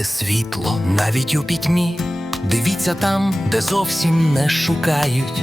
Шукайте світло навіть у пітьмі, дивіться там, де зовсім не шукають,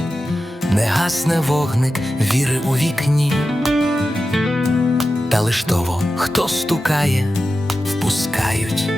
не гасне вогник віри у вікні. Та лиш того, хто стукає, впускають.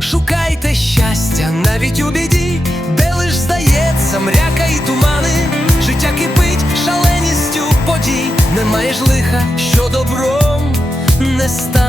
Шукайте щастя навіть у біді, де лиш здається мряка і тумани, життя кипить шаленістю подій, немає ж лиха, що добром не стане.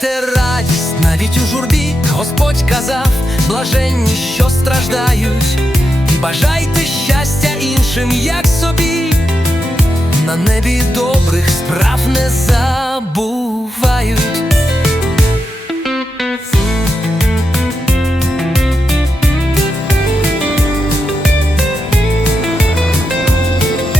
Шукайте радість навіть у журбі, Господь казав, блаженні, що страждають, і бажайте щастя іншим, як собі, на небі добрих справ не забувають.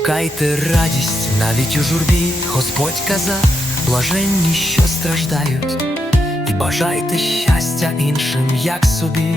Шукайте радість навіть у журбі, Господь казав, блаженні, що страждають, і бажайте щастя іншим, як собі,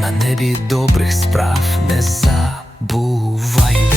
на небі добрих справ не забувають.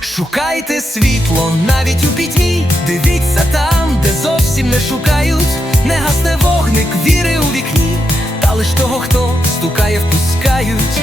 Шукайте світло навіть у пітьмі, дивіться там, де зовсім не шукають, не гасне вогник віри у вікні, та лиш того, хто стукає, впускають.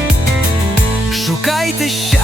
Шукайте щастя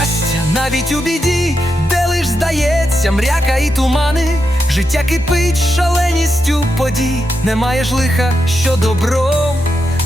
навіть у біді, де лиш здається мряка і тумани, життя кипить шаленістю подій, немає ж лиха, що добром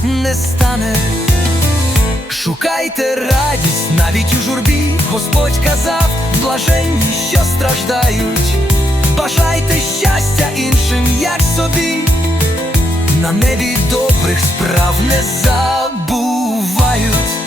не стане. Шукайте радість навіть у журбі, Господь казав, блаженні, що страждають, бажайте щастя іншим, як собі, на небі добрих справ не забувають.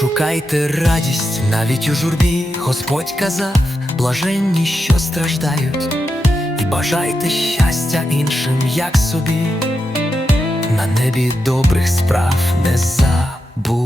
Шукайте радість навіть у журбі, Господь казав, блаженні, що страждають, і бажайте щастя іншим, як собі, на небі добрих справ не забувають.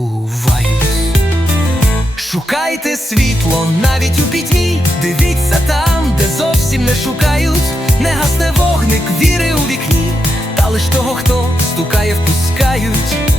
Шукайте світло навіть у пітьмі, дивіться там, де зовсім не шукають, не гасне вогник віри у вікні, та лиш того, хто стукає, впускають.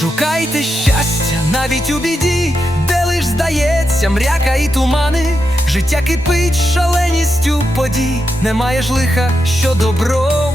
Шукайте щастя навіть у біді, де лиш здається мряка і тумани, життя кипить шаленістю подій, немає ж лиха, що добром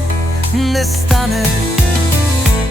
не стане.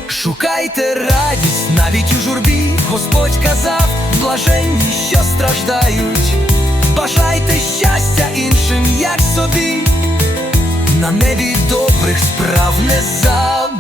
Шукайте радість навіть у журбі, Господь казав, блаженні, що страждають, бажайте щастя іншим, як собі, на небі добрих справ не забувають.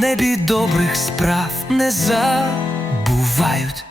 Небі добрих справ не забувають.